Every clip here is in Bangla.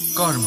কর্ম।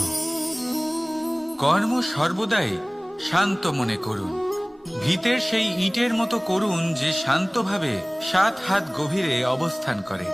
কর্ম সর্বদাই শান্ত মনে করুন। ভিতের সেই ইটের মতো করুন যে শান্তভাবে সাত হাত গভীরে অবস্থান করে।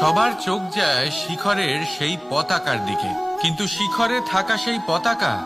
সবার চোখ যায় শিখরের সেই পতাকার দিকে। কিন্তু শিখরে থাকা সেই পতাকা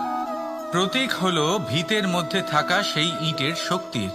প্রতীক হল ভিতের মধ্যে থাকা সেই ইটের শক্তির।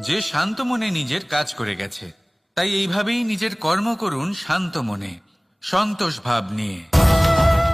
যে শান্ত মনে নিজের কাজ করে গেছে। তাই এইভাবেই নিজের কর্ম করুন শান্ত মনে সন্তোষ ভাব নিয়ে।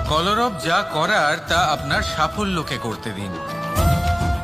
কলরব যা করার তা আপনার সাফল্যকে করতে দিন।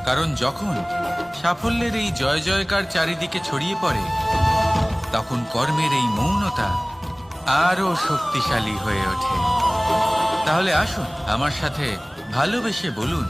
কারণ যখন সাফল্যের এই জয় জয়কার চারিদিকে ছড়িয়ে পড়ে, তখন কর্মের এই মৌনতা আরও শক্তিশালী হয়ে ওঠে। তাহলে আসুন আমার সাথে ভালোবেসে বলুন,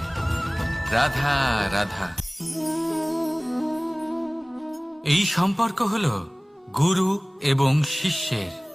রাধা রাধা। এই সম্পর্ক হল গুরু এবং শিষ্যের।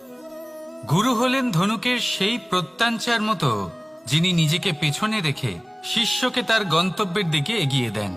গুরু হলেন ধনুকের সেই প্রত্যাঞ্চার মতো, যিনি নিজেকে পেছনে রেখে শিষ্যকে তার গন্তব্যের দিকে এগিয়ে দেন।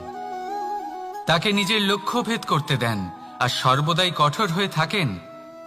তাকে নিজের লক্ষ্য ভেদ করতে দেন আর সর্বদাই কঠোর হয়ে থাকেন,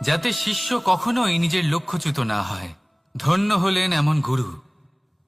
যাতে শিষ্য কখনোই নিজের লক্ষ্যচ্যুত না হয়। ধন্য হলেন এমন গুরু,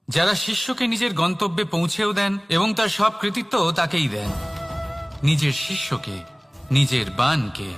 যারা শিষ্যকে নিজের গন্তব্যে পৌঁছেও দেন এবং তার সব কৃতিত্ব তাকেই দেন। নিজের শিষ্যকে, নিজের বানকে।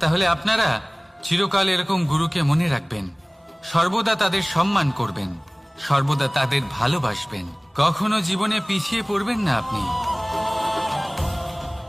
তাহলে আপনারা চিরকাল এরকম গুরুকে মনে রাখবেন। সর্বদা তাদের সম্মান করবেন। সর্বদা তাদের ভালোবাসবেন। কখনো জীবনে পিছিয়ে পড়বেন না আপনি।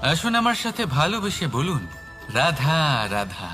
আসুন আমার সাথে ভালোবেসে বলুন, রাধা রাধা।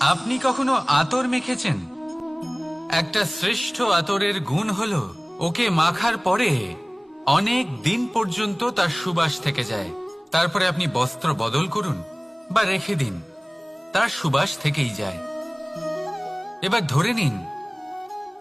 আপনি কখনো আতর মেখেছেন? একটা শ্রেষ্ঠ আতরের গুণ হলো, ওকে মাখার পরে অনেক দিন পর্যন্ত তার সুবাস থেকে যায়। তারপরে আপনি বস্ত্র বদল করুন বা রেখে দিন। তার সুবাস থেকেই যায়। এবার ধরে নিন,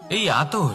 এই আতর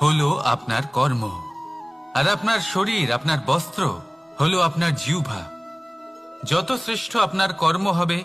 হলো আপনার কর্ম, আর আপনার শরীর, আপনার বস্ত্র হলো আপনার জিউভা যত শ্রেষ্ঠ আপনার কর্ম হবে,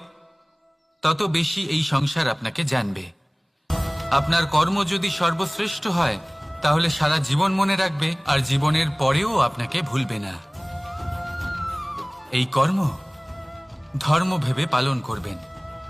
তত বেশি এই সংসার আপনাকে জানবে। আপনার কর্ম যদি সর্বশ্রেষ্ঠ হয়, তাহলে সারা জীবন মনে রাখবে, আর জীবনের পরেও আপনাকে ভুলবে না। এই কর্ম ধর্ম ভেবে পালন করবেন।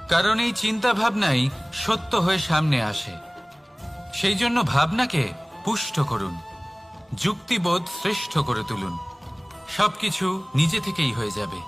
কারণ এই চিন্তা ভাবনাই সত্য হয়ে সামনে আসে। সেই জন্য ভাবনাকে পুষ্ট করুন, যুক্তিবোধ শ্রেষ্ঠ করে তুলুন। সবকিছু নিজে থেকেই হয়ে যাবে।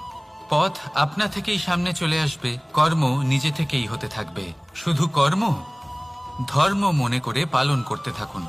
পথ আপনা থেকেই সামনে চলে আসবে, কর্ম নিজে থেকেই হতে থাকবে। শুধু কর্ম, ধর্ম মনে করে পালন করতে থাকুন।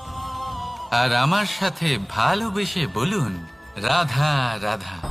আর আমার সাথে ভালোবেসে বলুন, রাধা রাধা।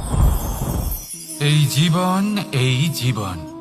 এই জীবন এই জীবন।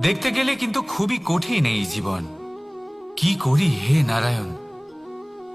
দেখতে গেলে কিন্তু খুবই কঠিন এই জীবন। কি করি হে নারায়ণ?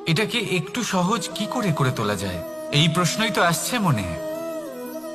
এটাকে একটু সহজ কি করে করে তোলা যায়? এই প্রশ্নই তো আসছে মনে।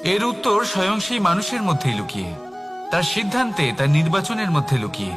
এর উত্তর স্বয়ং সেই মানুষের মধ্যেই লুকিয়ে। তার সিদ্ধান্তে, তার নির্বাচনের মধ্যে লুকিয়ে।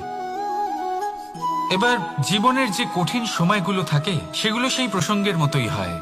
এবার জীবনের যে কঠিন সময়গুলো থাকে, সেগুলো সেই প্রসঙ্গের মতোই হয়।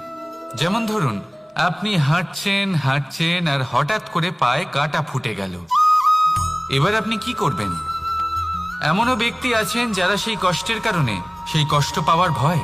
যেমন ধরুন, আপনি হাঁটছেন হাঁটছেন, আর হঠাৎ করে পায়ে কাঁটা ফুটে গেল। এবার আপনি কি করবেন? এমনও ব্যক্তি আছেন যারা সেই কষ্টের কারণে সেই কষ্ট পাওয়ার ভয়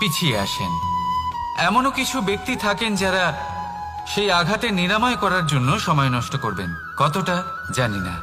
পিছিয়ে আসেন। এমনও কিছু ব্যক্তি থাকেন যারা সেই আঘাতে নিরাময় করার জন্য সময় নষ্ট করবেন। কতটা? জানি না।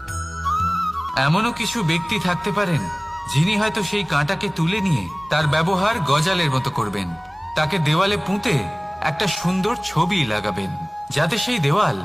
এমনও কিছু ব্যক্তি থাকতে পারেন যিনি হয়তো সেই কাঁটাকে তুলে নিয়ে তার ব্যবহার গজালের মতো করবেন। তাকে দেওয়ালে পুঁতে একটা সুন্দর ছবি লাগাবেন, যাতে সেই দেওয়াল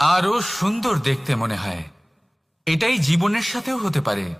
আরও সুন্দর দেখতে মনে হয়। এটাই জীবনের সাথেও হতে পারে।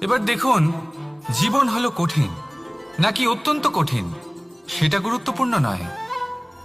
এবার দেখুন, জীবন হলো কঠিন, নাকি অত্যন্ত কঠিন? সেটা গুরুত্বপূর্ণ নয়।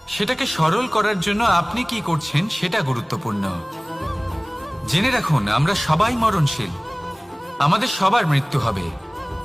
সেটাকে সরল করার জন্য আপনি কি করছেন সেটা গুরুত্বপূর্ণ। জেনে রাখুন, আমরা সবাই মরণশীল। আমাদের সবার মৃত্যু হবে।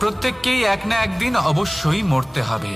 প্রত্যেককেই এক না একদিন অবশ্যই মরতে হবে।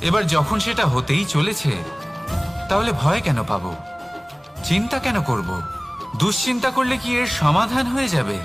এবার যখন সেটা হতেই চলেছে, তাহলে ভয় কেন পাবো? চিন্তা কেন করব? দুশ্চিন্তা করলে কি এর সমাধান হয়ে যাবে?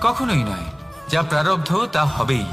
কখনোই নয়। যা প্রারব্ধ, তা হবেই।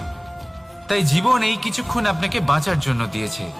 তাই জীবন এই কিছুক্ষণ আপনাকে বাঁচার জন্য দিয়েছে।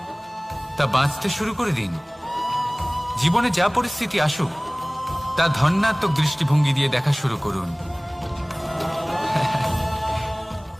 তা বাঁচতে শুরু করে দিন। জীবনে যা পরিস্থিতি আসুক, তা ধন্যাত্মক দৃষ্টিভঙ্গি দিয়ে দেখা শুরু করুন।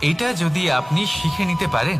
এটা যদি আপনি শিখে নিতে পারেন,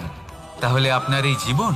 তাহলে আপনার এই জীবন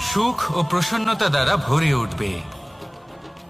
সুখ ও প্রসন্নতা দ্বারা ভরে উঠবে।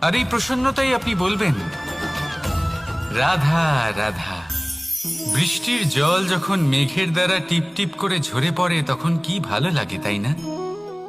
আর এই প্রসন্নতাই আপনি বলবেন রাধা রাধা। বৃষ্টির জল যখন মেঘের দ্বারা টিপ টিপ করে ঝরে পড়ে, তখন কি ভালো লাগে, তাই না?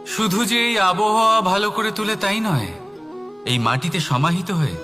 শুধু যে এই আবহাওয়া ভালো করে তুলে তাই নয়, এই মাটিতে সমাহিত হয়ে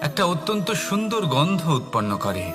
একটা অত্যন্ত সুন্দর গন্ধ উৎপন্ন করে।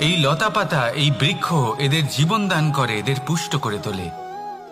এই লতা পাতা এই বৃক্ষ এদের জীবন দান করে, এদের পুষ্ট করে তোলে।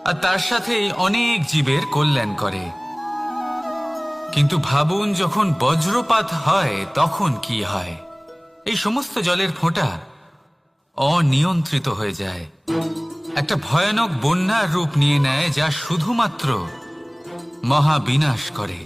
আর তার সাথে অনেক জীবের কল্যাণ করে। কিন্তু ভাবুন, যখন বজ্রপাত হয়, তখন কি হয়? এই সমস্ত জলের ফোঁটা অনিয়ন্ত্রিত হয়ে যায়। একটা ভয়ানক বন্যার রূপ নিয়ে নেয় যা শুধুমাত্র মহাবিনাশ করে।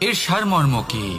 এর সারমর্ম কি?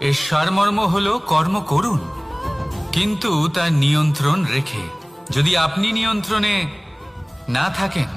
এর সারমর্ম হল কর্ম করুন, কিন্তু তার নিয়ন্ত্রণ রেখে। যদি আপনি নিয়ন্ত্রণে না থাকেন,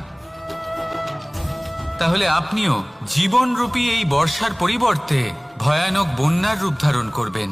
তাহলে আপনিও জীবনরূপী এই বর্ষার পরিবর্তে ভয়ানক বন্যার রূপ ধারণ করবেন।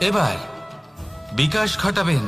এবার বিকাশ ঘটাবেন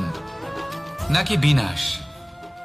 নাকি বিনাশ?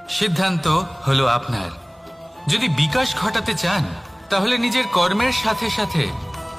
সিদ্ধান্ত হলো আপনার। যদি বিকাশ ঘটাতে চান, তাহলে নিজের কর্মের সাথে সাথে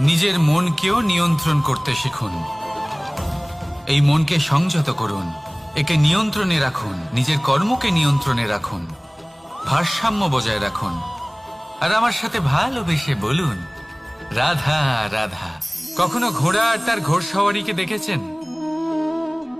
নিজের মনকেও নিয়ন্ত্রণ করতে শিখুন। এই মনকে সংযত করুন, একে নিয়ন্ত্রণে রাখুন, নিজের কর্মকে নিয়ন্ত্রণে রাখুন, ভারসাম্য বজায় রাখুন। আর আমার সাথে ভালোবেসে বলুন রাধা রাধা। কখনো ঘোড়া আর তার ঘোড়সওয়ারিকে দেখেছেন?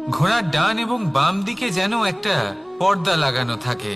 ঘোড়ার ডান এবং বাম দিকে যেন একটা পর্দা লাগানো থাকে।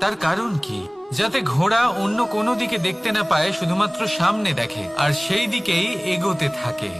তার কারণ কি? যাতে ঘোড়া অন্য কোনো দিকে দেখতে না পায়, শুধুমাত্র সামনে দেখে, আর সেই দিকেই এগোতে থাকে।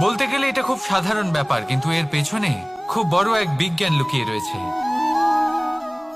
বলতে গেলে এটা খুব সাধারণ ব্যাপার, কিন্তু এর পেছনে খুব বড় এক বিজ্ঞান লুকিয়ে রয়েছে।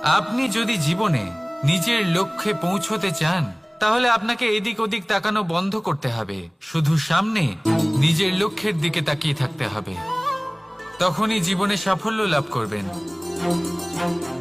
আপনি যদি জীবনে নিজের লক্ষ্যে পৌঁছতে চান তাহলে আপনাকে এদিক ওদিক তাকানো বন্ধ করতে হবে। শুধু সামনে নিজের লক্ষ্যের দিকে তাকিয়ে থাকতে হবে। তখনই জীবনে সাফল্য লাভ করবেন।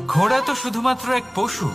ঘোড়া তো শুধুমাত্র এক পশু।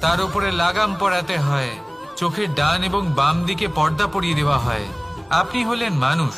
তার উপরে লাগাম পরাতে হয়। চোখের ডান এবং বাম দিকে পর্দা পরিয়ে দেওয়া হয়। আপনি হলেন মানুষ।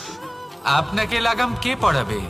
আপনাকে লাগাম কে পড়াবে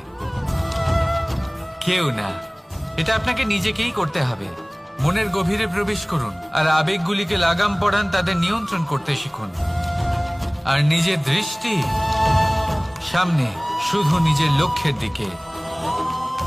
কেউ না। এটা আপনাকে নিজেকেই করতে হবে। মনের গভীরে প্রবেশ করুন আর আবেগগুলিকে লাগাম পড়ান তাদের নিয়ন্ত্রণ করতে শিখুন। আর নিজের দৃষ্টি সামনে, শুধু নিজের লক্ষ্যের দিকে।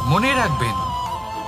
মনে রাখবেন,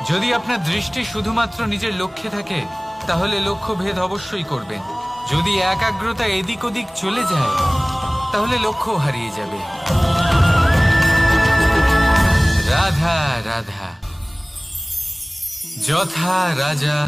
যদি আপনার দৃষ্টি শুধুমাত্র নিজের লক্ষ্যে থাকে, তাহলে লক্ষ্য ভেদ অবশ্যই করবেন। যদি একাগ্রতা এদিক ওদিক চলে যায়, তাহলে লক্ষ্য হারিয়ে যাবে। রাধা রাধা। যথা রাজা,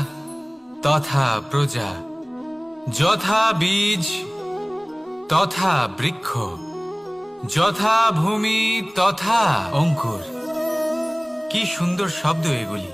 তথা প্রজা। যথা বীজ, তথা বৃক্ষ। যথা ভূমি, তথা অঙ্কুর। কি সুন্দর শব্দ এগুলি।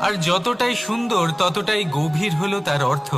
আর যতটাই সুন্দর, ততটাই গভীর হলো তার অর্থ।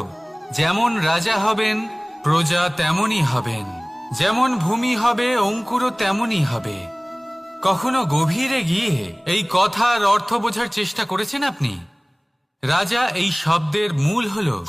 যেমন রাজা হবেন, প্রজা তেমনই হবেন। যেমন ভূমি হবে, অঙ্কুরও তেমনই হবে। কখনো গভীরে গিয়ে এই কথার অর্থ বোঝার চেষ্টা করেছেন আপনি? রাজা, এই শব্দের মূল হল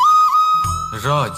রজ।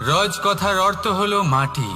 রজ কথার অর্থ হল মাটি।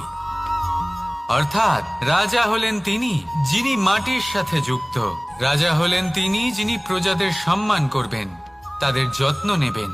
অর্থাৎ রাজা হলেন তিনি, যিনি মাটির সাথে যুক্ত। রাজা হলেন তিনি, যিনি প্রজাদের সম্মান করবেন, তাদের যত্ন নেবেন,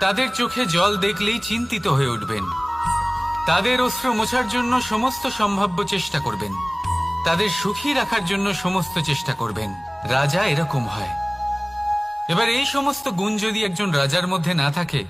তাদের চোখে জল দেখলেই চিন্তিত হয়ে উঠবেন, তাদের অস্ত্র মোছার জন্য সমস্ত সম্ভাব্য চেষ্টা করবেন। তাদের সুখী রাখার জন্য সমস্ত চেষ্টা করবেন। রাজা এরকম হয়। এবার এই সমস্ত গুণ যদি একজন রাজার মধ্যে না থাকে,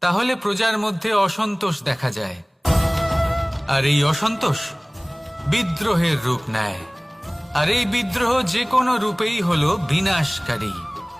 তাহলে প্রজার মধ্যে অসন্তোষ দেখা যায়। আর এই অসন্তোষ বিদ্রোহের রূপ নেয়। আর এই বিদ্রোহ যে কোনো রূপেই হলো বিনাশকারী।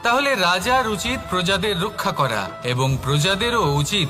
তাহলে রাজার উচিত প্রজাদের রক্ষা করা এবং প্রজাদেরও উচিত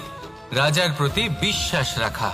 রাজার প্রতি বিশ্বাস রাখা,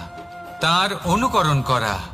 তার অনুকরণ করা।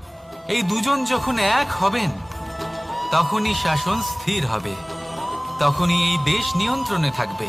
এই দুজন যখন এক হবেন, তখনই শাসন স্থির হবে। তখনই এই দেশ নিয়ন্ত্রণে থাকবে।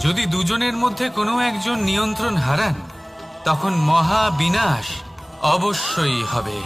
যদি দুজনের মধ্যে কোনো একজন নিয়ন্ত্রণ হারান, তখন মহা বিনাশ অবশ্যই হবে।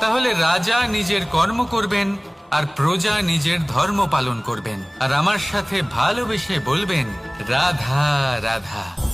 তাহলে রাজা নিজের কর্ম করবেন আর প্রজা নিজের ধর্ম পালন করবেন। আর আমার সাথে ভালোবেসে বলবেন, রাধা রাধা।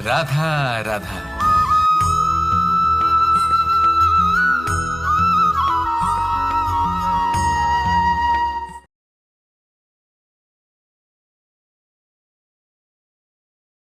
রাধা রাধা